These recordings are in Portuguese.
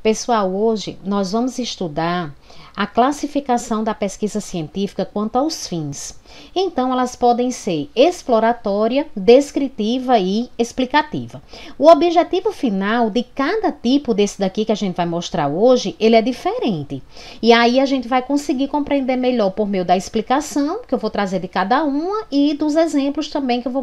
Pessoal, hoje nós vamos estudar a classificação da pesquisa científica quanto aos fins. Então, elas podem ser exploratória, descritiva e explicativa. O objetivo final de cada tipo desse daqui que a gente vai mostrar hoje, ele é diferente. E aí a gente vai conseguir compreender melhor por meio da explicação que eu vou trazer de cada uma e dos exemplos também que eu vou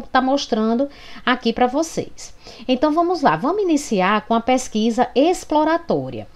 estar mostrando aqui para vocês. Então, vamos lá, vamos iniciar com a pesquisa exploratória.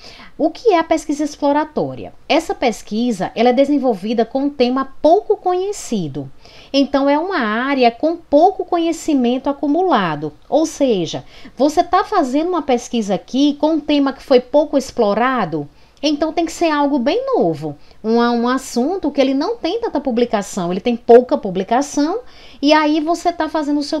O que é a pesquisa exploratória? Essa pesquisa ela é desenvolvida com um tema pouco conhecido. Então, é uma área com pouco conhecimento acumulado. Ou seja, você está fazendo uma pesquisa aqui com um tema que foi pouco explorado, então tem que ser algo bem novo, um, um assunto que ele não tem tanta publicação, ele tem pouca publicação, e aí você está fazendo o seu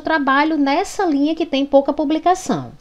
trabalho nessa linha que tem pouca publicação.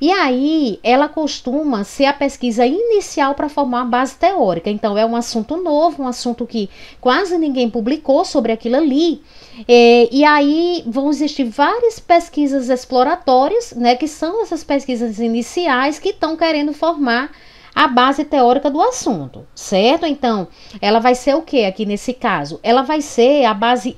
E aí ela costuma ser a pesquisa inicial para formar uma base teórica. Então é um assunto novo, um assunto que quase ninguém publicou sobre aquilo ali. É, e aí vão existir várias pesquisas exploratórias, né, que são essas pesquisas iniciais que estão querendo formar a base teórica do assunto, certo? Então, ela vai ser o que aqui nesse caso? Ela vai ser a base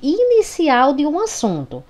inicial de um assunto.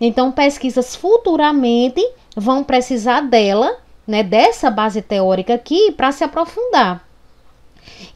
Então, pesquisas futuramente vão precisar dela, né, dessa base teórica aqui, para se aprofundar.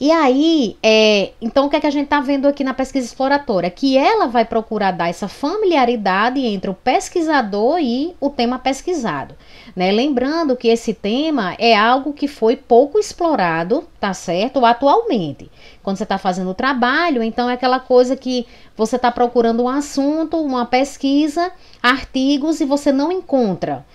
E aí, é, então o que, é que a gente está vendo aqui na pesquisa exploratória? Que ela vai procurar dar essa familiaridade entre o pesquisador e o tema pesquisado. Né? Lembrando que esse tema é algo que foi pouco explorado, tá certo? Atualmente. Quando você está fazendo o trabalho, então é aquela coisa que você está procurando um assunto, uma pesquisa, artigos e você não encontra.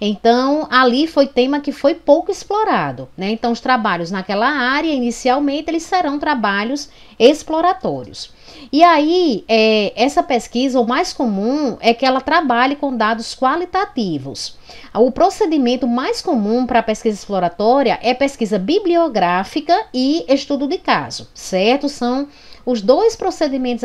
Então, ali foi tema que foi pouco explorado, né? Então, os trabalhos naquela área, inicialmente, eles serão trabalhos exploratórios. E aí, é, essa pesquisa, o mais comum é que ela trabalhe com dados qualitativos. O procedimento mais comum para pesquisa exploratória é pesquisa bibliográfica e estudo de caso, certo? São os dois procedimentos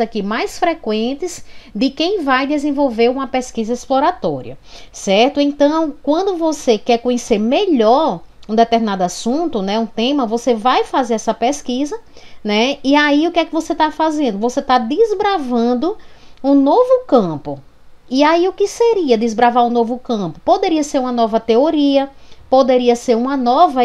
aqui mais frequentes de quem vai desenvolver uma pesquisa exploratória, certo? Então, quando você quer conhecer melhor um determinado assunto, né, um tema, você vai fazer essa pesquisa, né? E aí o que é que você está fazendo? Você está desbravando um novo campo. E aí o que seria desbravar um novo campo? Poderia ser uma nova teoria, poderia ser uma nova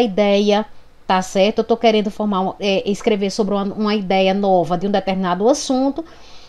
ideia, tá certo? Eu estou querendo formar, é, escrever sobre uma, uma ideia nova de um determinado assunto.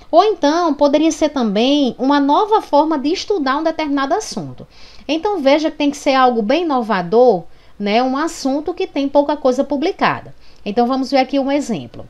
Ou então poderia ser também uma nova forma de estudar um determinado assunto. Então veja que tem que ser algo bem inovador, né? Um assunto que tem pouca coisa publicada. Então vamos ver aqui um exemplo.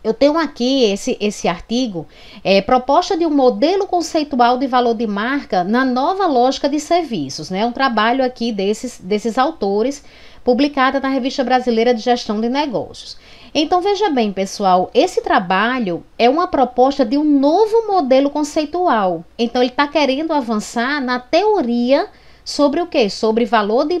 Eu tenho aqui esse, esse artigo, é, proposta de um modelo conceitual de valor de marca na nova lógica de serviços, né? Um trabalho aqui desses, desses autores publicada na Revista Brasileira de Gestão de Negócios. Então veja bem, pessoal, esse trabalho é uma proposta de um novo modelo conceitual. Então ele está querendo avançar na teoria sobre o que? Sobre valor de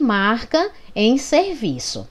marca em serviço.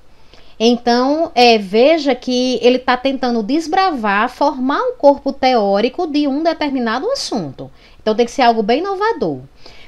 Então, é, veja que ele está tentando desbravar, formar um corpo teórico de um determinado assunto. Então, tem que ser algo bem inovador.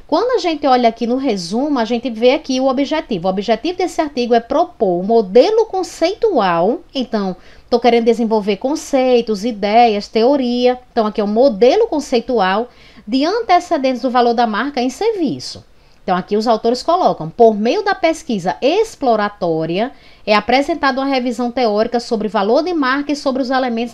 Quando a gente olha aqui no resumo, a gente vê aqui o objetivo. O objetivo desse artigo é propor um modelo conceitual. Então, estou querendo desenvolver conceitos, ideias, teoria. Então, aqui é um modelo conceitual de antecedentes do valor da marca em serviço. Então, aqui os autores colocam: por meio da pesquisa exploratória, é apresentada uma revisão teórica sobre valor de marca e sobre os elementos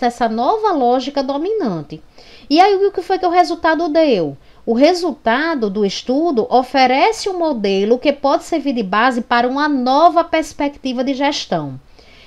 dessa nova lógica dominante. E aí, o que foi que o resultado deu? O resultado do estudo oferece um modelo que pode servir de base para uma nova perspectiva de gestão.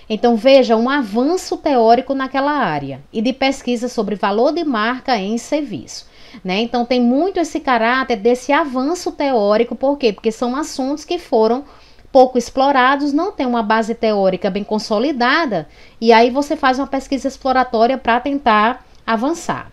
Então, veja um avanço teórico naquela área e de pesquisa sobre valor de marca em serviço. Né? Então, tem muito esse caráter desse avanço teórico, por quê? Porque são assuntos que foram pouco explorados, não tem uma base teórica bem consolidada, e aí você faz uma pesquisa exploratória para tentar avançar.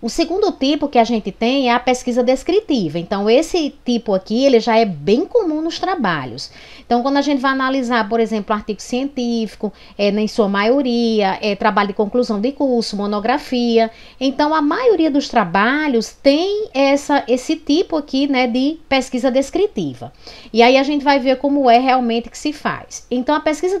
O segundo tipo que a gente tem é a pesquisa descritiva. Então, esse tipo aqui, ele já é bem comum nos trabalhos. Então, quando a gente vai analisar, por exemplo, artigo científico, é, em sua maioria, é, trabalho de conclusão de curso, monografia. Então, a maioria dos trabalhos tem essa, esse tipo aqui, né, de pesquisa descritiva. E aí a gente vai ver como é realmente que se faz. Então, a pesquisa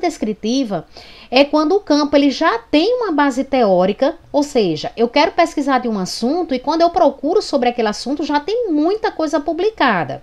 descritiva é quando o campo ele já tem uma base teórica, ou seja, eu quero pesquisar de um assunto e quando eu procuro sobre aquele assunto já tem muita coisa publicada.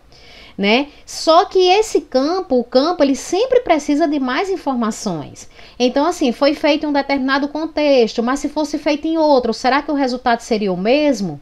Né? Só que esse campo, o campo, ele sempre precisa de mais informações. Então, assim, foi feito em um determinado contexto, mas se fosse feito em outro, será que o resultado seria o mesmo?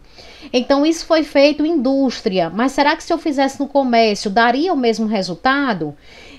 Então, isso foi feito em indústria, mas será que se eu fizesse no comércio, daria o mesmo resultado?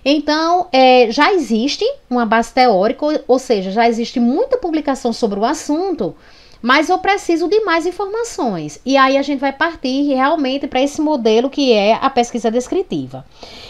Então, é, já existe uma base teórica, ou seja, já existe muita publicação sobre o assunto, mas eu preciso de mais informações. E aí a gente vai partir realmente para esse modelo que é a pesquisa descritiva.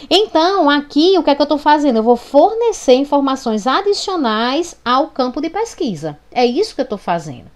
Então, aqui o que é que eu estou fazendo? Eu vou fornecer informações adicionais ao campo de pesquisa. É isso que eu estou fazendo.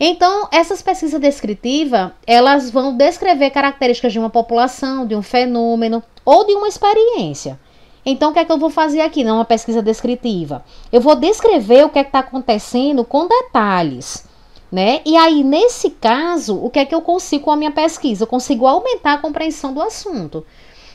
Então, essas pesquisas descritivas, elas vão descrever características de uma população, de um fenômeno ou de uma experiência. Então, o que é que eu vou fazer aqui? Não é uma pesquisa descritiva. Eu vou descrever o que é que está acontecendo com detalhes. Né? E aí, nesse caso, o que é que eu consigo com a minha pesquisa? Eu consigo aumentar a compreensão do assunto.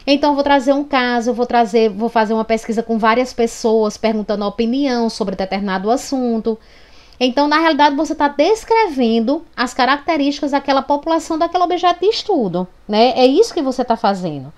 Então, eu vou trazer um caso, eu vou trazer, vou fazer uma pesquisa com várias pessoas, perguntando a opinião sobre determinado assunto. Então, na realidade, você está descrevendo as características daquela população, daquele objeto de estudo, né? É isso que você está fazendo.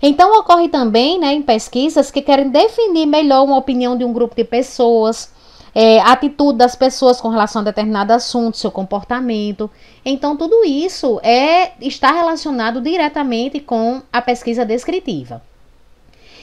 Então, ocorre também, né, em pesquisas que querem definir melhor uma opinião de um grupo de pessoas, é, atitude das pessoas com relação a determinado assunto, seu comportamento. Então, tudo isso é está relacionado diretamente com a pesquisa descritiva.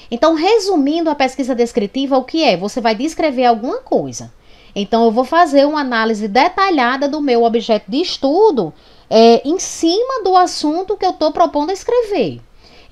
Então, resumindo a pesquisa descritiva, o que é? Você vai descrever alguma coisa. Então, eu vou fazer uma análise detalhada do meu objeto de estudo é, em cima do assunto que eu estou propondo escrever.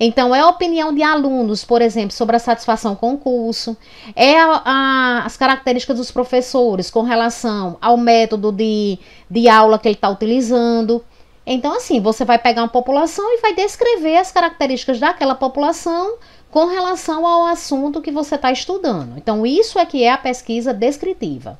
Então, é a opinião de alunos, por exemplo, sobre a satisfação com o curso, é a, a, as características dos professores com relação ao método de, de aula que ele está utilizando. Então, assim, você vai pegar uma população e vai descrever as características daquela população com relação ao assunto que você está estudando. Então, isso é que é a pesquisa descritiva.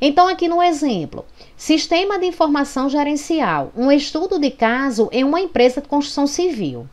Então, aqui no exemplo, Sistema de Informação Gerencial, um estudo de caso em uma empresa de construção civil.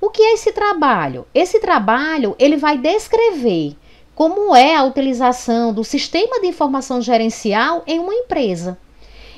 O que é esse trabalho? Esse trabalho ele vai descrever como é a utilização do sistema de informação gerencial em uma empresa.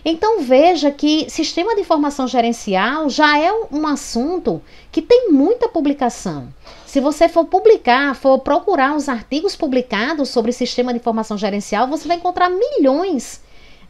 Então veja que sistema de informação gerencial já é um assunto que tem muita publicação. Se você for publicar, for procurar os artigos publicados sobre sistema de informação gerencial, você vai encontrar milhões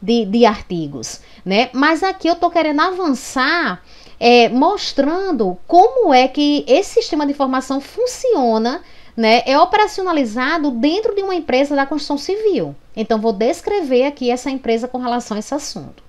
de, de artigos, né? Mas aqui eu estou querendo avançar é, mostrando como é que esse sistema de informação funciona, né, é operacionalizado dentro de uma empresa da construção civil. Então, vou descrever aqui essa empresa com relação a esse assunto.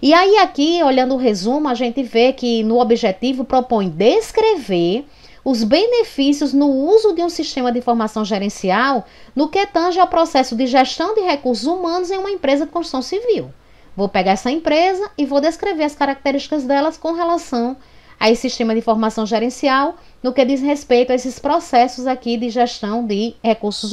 E aí, aqui, olhando o resumo, a gente vê que no objetivo propõe descrever os benefícios no uso de um sistema de informação gerencial no que tange ao processo de gestão de recursos humanos em uma empresa de construção civil. Vou pegar essa empresa e vou descrever as características delas com relação a esse sistema de informação gerencial no que diz respeito a esses processos aqui de gestão de recursos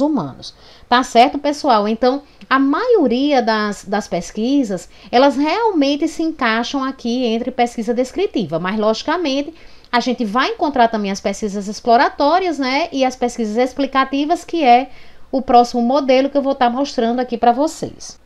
humanos. Tá certo, pessoal? Então, a maioria das, das pesquisas, elas realmente se encaixam aqui entre pesquisa descritiva, mas logicamente a gente vai encontrar também as pesquisas exploratórias, né, e as pesquisas explicativas, que é o próximo modelo que eu vou estar mostrando aqui para vocês.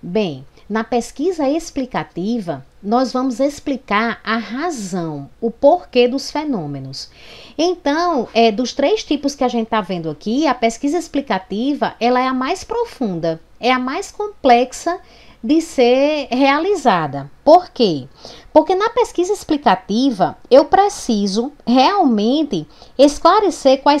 Bem, na pesquisa explicativa, nós vamos explicar a razão, o porquê dos fenômenos. Então, é, dos três tipos que a gente está vendo aqui, a pesquisa explicativa ela é a mais profunda, é a mais complexa de ser realizada. Por quê? Porque na pesquisa explicativa eu preciso realmente esclarecer quais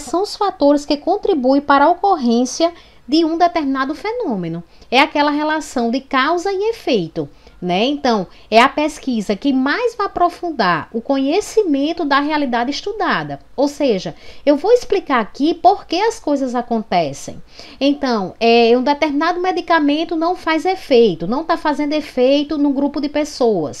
são os fatores que contribuem para a ocorrência de um determinado fenômeno. É aquela relação de causa e efeito. Né? Então, é a pesquisa que mais vai aprofundar o conhecimento da realidade estudada. Ou seja, eu vou explicar aqui por que as coisas acontecem. Então, é, um determinado medicamento não faz efeito, não está fazendo efeito no grupo de pessoas.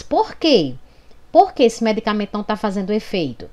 Por quê? Por que esse medicamento não está fazendo efeito?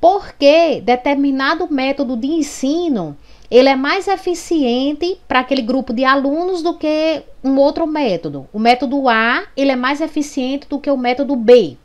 Porque determinado método de ensino ele é mais eficiente para aquele grupo de alunos do que um outro método. O método A ele é mais eficiente do que o método B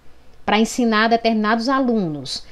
para ensinar determinados alunos.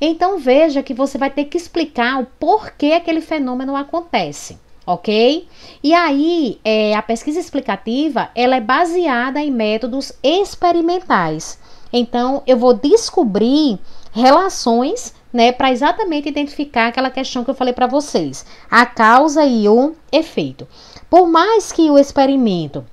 Então veja que você vai ter que explicar o porquê aquele fenômeno acontece, ok? E aí é, a pesquisa explicativa ela é baseada em métodos experimentais. Então eu vou descobrir relações né, para exatamente identificar aquela questão que eu falei para vocês, a causa e o efeito. Por mais que o experimento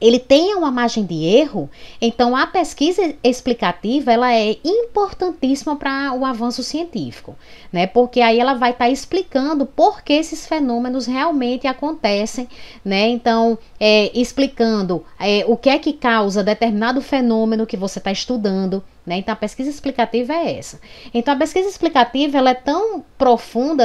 ele tenha uma margem de erro, então a pesquisa explicativa ela é importantíssima para o avanço científico, né? Porque aí ela vai estar tá explicando por que esses fenômenos realmente acontecem, né? Então, é, explicando é, o que é que causa determinado fenômeno que você está estudando, né? Então a pesquisa explicativa é essa. Então a pesquisa explicativa ela é tão profunda,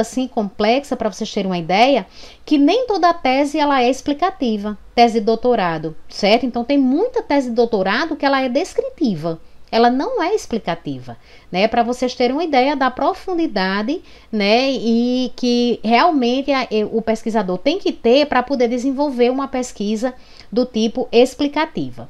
assim, complexa, para vocês terem uma ideia, que nem toda tese ela é explicativa, tese de doutorado, certo? Então tem muita tese de doutorado que ela é descritiva. Ela não é explicativa, né? Para vocês terem uma ideia da profundidade, né? E que realmente a, o pesquisador tem que ter para poder desenvolver uma pesquisa do tipo explicativa.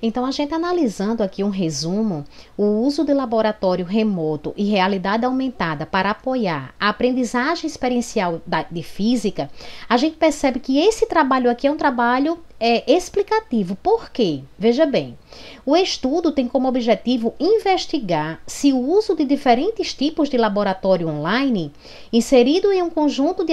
Então, a gente analisando aqui um resumo, o uso de laboratório remoto e realidade aumentada para apoiar a aprendizagem experiencial da, de física, a gente percebe que esse trabalho aqui é um trabalho é, explicativo. Por quê? Veja bem, o estudo tem como objetivo investigar se o uso de diferentes tipos de laboratório online, inserido em um conjunto de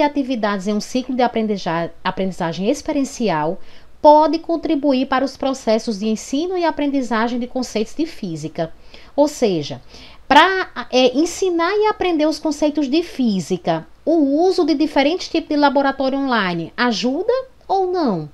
atividades em um ciclo de aprendizagem experiencial, pode contribuir para os processos de ensino e aprendizagem de conceitos de física. Ou seja, para é, ensinar e aprender os conceitos de física, o uso de diferentes tipos de laboratório online ajuda ou não?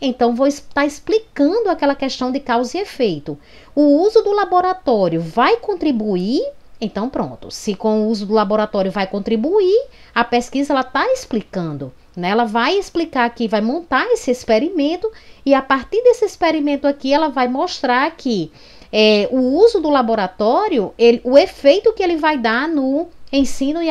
Então, vou estar explicando aquela questão de causa e efeito. O uso do laboratório vai contribuir? Então, pronto. Se com o uso do laboratório vai contribuir, a pesquisa está explicando. Né? Ela vai explicar aqui, vai montar esse experimento e a partir desse experimento aqui, ela vai mostrar que é, o uso do laboratório, ele, o efeito que ele vai dar no ensino e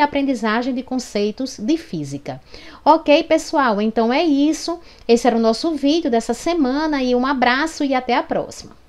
aprendizagem de conceitos de física. Ok, pessoal? Então é isso. Esse era o nosso vídeo dessa semana e um abraço e até a próxima.